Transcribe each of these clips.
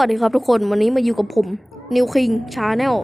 วัสดีครับทุกคนวันนี้มาอยู่กับผมนิวคิงชาแนล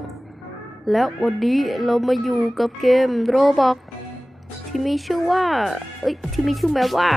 และวันนี้เรามาอยู่กับเกมโรบอกที่มีชื่อว่า เอ้ยที่มีชื่อแบบว่า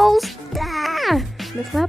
All Star นะครับ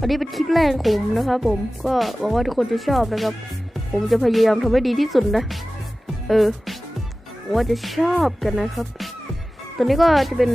อันนี้เป็นคลิปแรกของผมนะครับผมก็หวังว่าทุกคนจะชอบนะครับ ผมจะพยายามทำให้ดีที่สุดนะ เออหวังว่าจะชอบกันนะครับ ตอนนี้ก็จะเป็น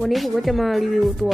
วันนี้ผมก็จะมารีวิวตัว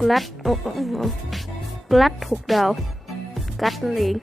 กลัดเอาเอาเอากลัดหกดาวกัดนั่นเอง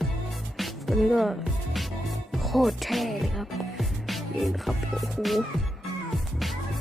ตัวนี้ก็โคตรเท่เลยครับนี่นะครับโอ้โห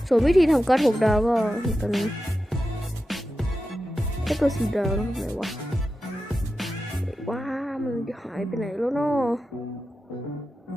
ส่วนวิธีทำกัดหกดาวก็ตอนนี้แค่ตัวสีดาวนะครับไหนวะไหนว่ามันหายไปไหนแล้วเนาะ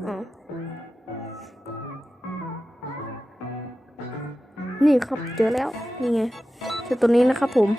อ้าวนี่ครับเจอแล้ว นี่ไงเจอตัวนี้นะครับผม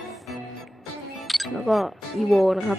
แล้วก็อีโวนะครับ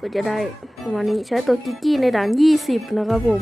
ก็จะได้ประมาณนี้ใช้ตัวกิกกี้ในด่าน 20 นะครับผม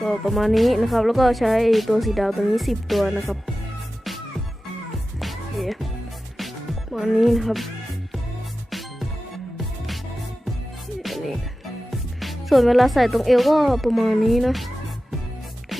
ก็ประมาณนี้นะครับ แล้วก็ใช้ตัวสีดาวตัวนี้ 10 ตัวนะครับโอเประมาณนี้นะครับอันนี้ส่วนเวลาใส่ตรงเอวก็ประมาณนี้นะโอเค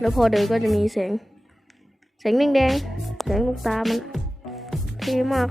แล้วพอเดินก็จะมีแสง แสงแดงๆแสงลูกตามันเท่มาก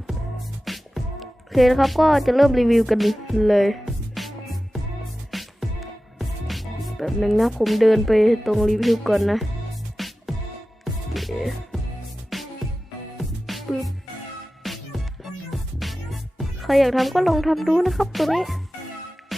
อเคนะครับก็จะเริ่มรีวิวกันเลยแบบหนึ่งนะผมเดินไปตรงรีวิวก่อนนะปึ๊บใครอยากทำก็ลองทำดูนะครับ ตัวนี้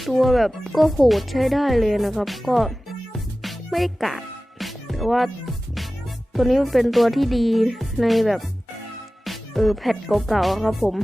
ตัวแบบก็โหดใช้ได้เลยนะครับ ก็ไม่ได้กะแต่ว่าตัวนี้มันเป็นตัวที่ดีในแบบ เออแพทเก่าๆอะครับผม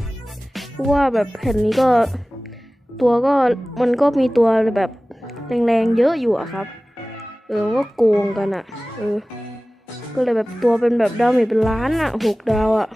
ราะว่าแบบแผ่นนี้ก็ตัวก็มันก็มีตัวแบบแรงๆเยอะอยู่อะครับ เออมันก็โกงกันอะเออ ก็เลยแบบตัวเป็นแบบดาเมจเป็นล้านอะหกดาวอะ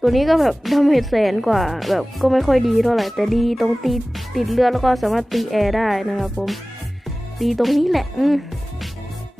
ตัวนี้ก็แบบดาเมจแสนกว่าแบบก็ไม่ค่อยดีเท่าไหร่แต่ดีตรงตีติดเลือดแล้วก็สามารถตีแอร์ได้นะครับผมดีตรงนี้แหละ อืม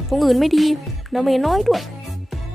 ตรงอื่นไม่ดีดาเมจน้อยด้วย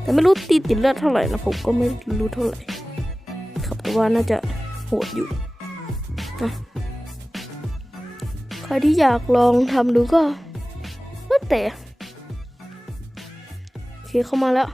แต่ไม่รู้ตีติดเลือดเท่าไหร่นะผมก็ไม่รู้เท่าไหร่ ครับแต่ว่าน่าจะ ดอยู่นะใครที่อยากลองทำดูก็แล้วแต่โอเคเข้ามาแล้ว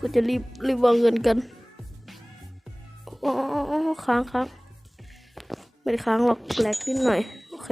ก็จะรีบรีบวางเงินกันอ๋อค้างค้างไม่ได้ค้างหรอกแลกนิดหน่อย โอเค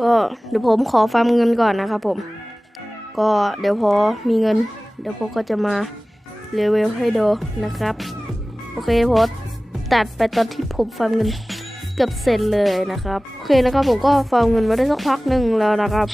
ก็เดี๋ยวผมขอฟาร์มเงินก่อนนะครับผม ก็เดี๋ยวพอมีเงิน เดี๋ยวผมก็จะมาเลเวลให้ดูนะครับ โอเคพอ ตัดไปตอนที่ผมฟาร์มเงินเกือบเสร็จเลยนะครับโอเคนะครับผมก็ฟาร์มเงินมาได้สักพักหนึ่งแล้วนะครับ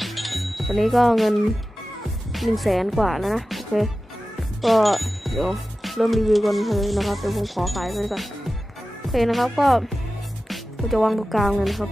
ตอนนี้ก็เงินหนึ่งแสนกว่าแล้วนะโอเคก็เดี๋ยวเริ่มรีวิวกันเลยนะครับเดี๋ยวผมขอขายไปก่อนโอเคนะครับก็ผมจะวางตรงกลางเลยนะครับ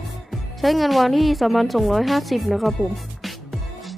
ใช้เงินวางที่สามพันสองร้อยห้าสิบนะครับผม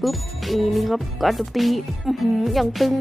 ปุ๊บนี่นี่ครับการจมตีอื้อหืออย่างตึง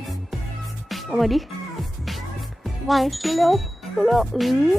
เอามาดิไวเร็ว แล้วเออ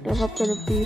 เดี๋ยวครับจะปี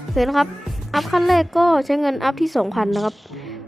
โอเคนะครับ อัพขั้นแรกก็ใช้เงินอัพที่ 2,000 นะครับ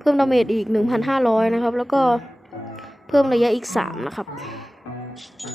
เพิ่มดาเมจอีก 1,500 นะครับ แล้วก็เพิ่มระยะอีก 3 นะครับ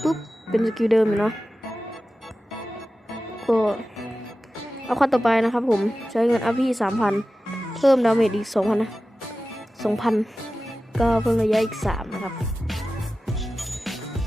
ปุ๊บ เป็นสกิลเดิมอยู่เนาะก็อัพขั้นต่อไปนะครับผม ใช้เงินอัพที่ 3,000 เพิ่มดาเมจอีก 2,000 นะ 2,000 ก็เพิ่มระยะอีก 3 นะครับ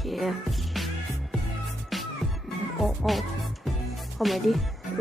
โอ เคโอ้โอ้เข้ามาดิ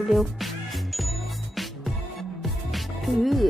เร็วๆอือ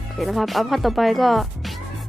โอเคนะครับ อัพขั้นต่อไปก็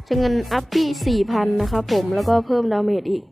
ใช้เงินอัพที่ 4,000 นะครับผม แล้วก็เพิ่มดาเมจอีก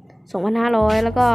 2,500 แล้วก็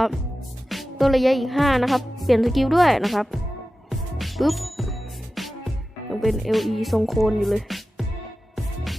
ตัวระยะอีก 5 นะครับ เปลี่ยนสกิลด้วยนะครับ ปุ๊บ ยังเป็น LE ทรงโคนอยู่เลย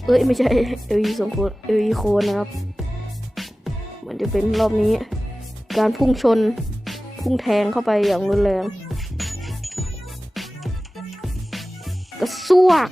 เอ้ย ไม่ใช่ LE ทรงโคน LE โคนนะครับมันจะเป็นรอบนี้ การพุ่งชน พุ่งแทงเข้าไปอย่างรุนแรง กระซวก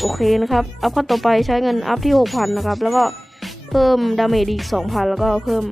โอเคนะครับ อัพขั้นต่อไปใช้เงินอัพที่ 6,000 นะครับ แล้วก็เพิ่มดาเมจอีก 2,000 แล้วก็เพิ่ม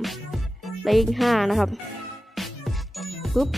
ระยะอีก 5 นะครับปุ๊บ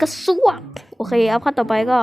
กระซวก โอเค อัพขั้นต่อไปก็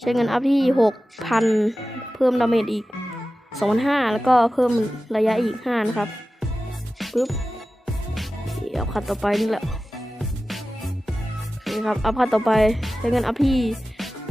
ใช้เงินอัพที่ 6,000 เพิ่มดาเมจอีก2,500 แล้วก็เพิ่มระยะอีก 5 นะครับ ปึ๊บอเคอัพคัดต่อไปนี่แหละโอเคครับอัพคัดต่อไปใช้เงินอัพที่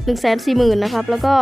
หนึ่งแสนสี่หมื่นนะครับ แล้วก็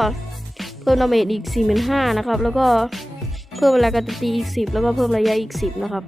เพิ่มดาเมจอีกสี่หมื่นห้านะครับ แล้วก็เพิ่มเวลาการตีอีกสิบแล้วก็เพิ่มระยะอีกสิบนะครับ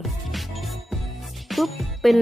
ปุ๊บเป็น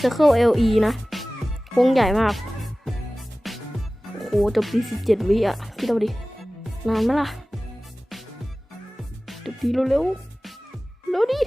Circle LE นะวงใหญ่มากโอ้โหจบตีสิบเจ็ดวิอะคิดเอาดินานไหมล่ะจบตีเร็วเร็วๆเร็วดิ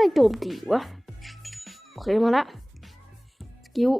ไม่โจมตีวะ โอเคมาละ สกิล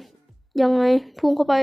ยังไงพุ่งเข้าไป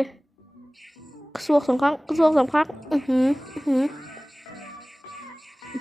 กระซวกสองครั้งกระซวกสามครั้งอือหืออือหือ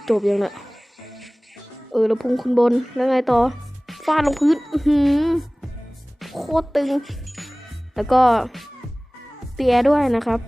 จบยังเนี่ยเออแล้วพุ่งขึ้นบนแล้วไงต่อฟาดลงพื้นอือหือโคตรตึง แล้วก็ตีแอร์ด้วยนะครับ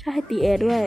ใช่ตีแอร์ด้วย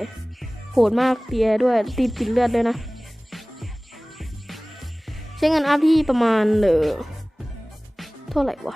โหดมากตีแอร์ด้วยตีติดเลือดด้วยนะ ช้เงินอัพที่ประมาณเออเท่าไหร่วะ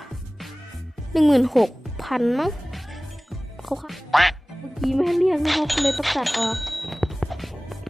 หนึ่งหมื่นหกพันมั้งเขาค่ะเมื่อกี้ไม่ให้เรียกนะครับเลยต้องตัดออก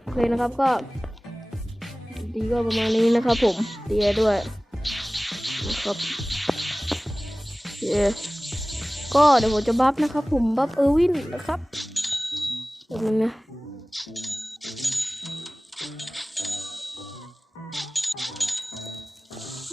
โอเคนะครับก็ ดีก็ประมาณนี้นะครับ ผมเตีแอร์ด้วยนะครับโอเคก็เดี๋ยวผมจะบัฟนะครับ ผมบัฟเออร์วินนะครับตรงนึงนะ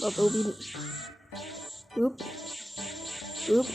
บับเบิลบินปึ๊บปึ๊บ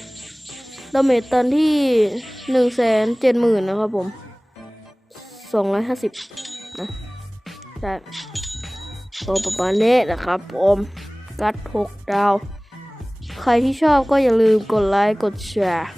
ดาเมจตอนที่หนึ่งแสนเจ็ดหมื่นนะครับผมสองร้อยห้าสิบนะใช่ก็ประมาณนี้นะครับผมกัดหกดาว ใครที่ชอบก็อย่าลืมกดไลค์ กดแชร์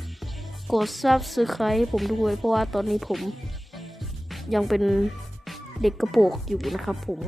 กดซับสไครต์ให้ผมด้วย เพราะว่าตอนนี้ผมยังเป็นเด็กกระโปรงอยู่นะครับผม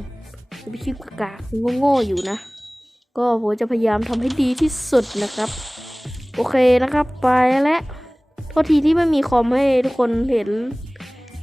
จะไปคิดกากโง่ๆอยู่นะ ก็ผมจะพยายามทำให้ดีที่สุดนะครับ โอเคนะครับไปแล้วโทษทีที่ไม่มีคอมให้ทุกคนเห็น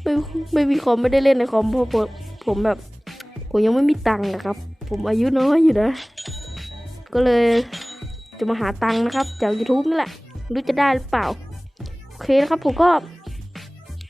ไม่ไม่มีคอมไม่ได้เล่นในคอมเพราะผมผมแบบ ผมยังไม่มีตังค์นะครับ ผมอายุน้อยอยู่นะ ก็เลยจะมาหาตังค์นะครับ จาก YouTube นี่แหละรู้จะได้หรือเปล่า โอเคนะครับผมก็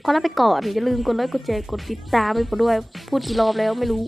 ขอลาไปก่อนอย่าลืมกดไลค์กดแชร์กดติดตามไปผมด้วย พูดกี่รอบแล้วไม่รู้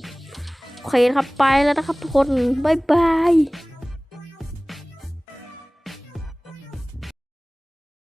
เคครับไปแล้วนะครับทุกคน บ๊ายบาย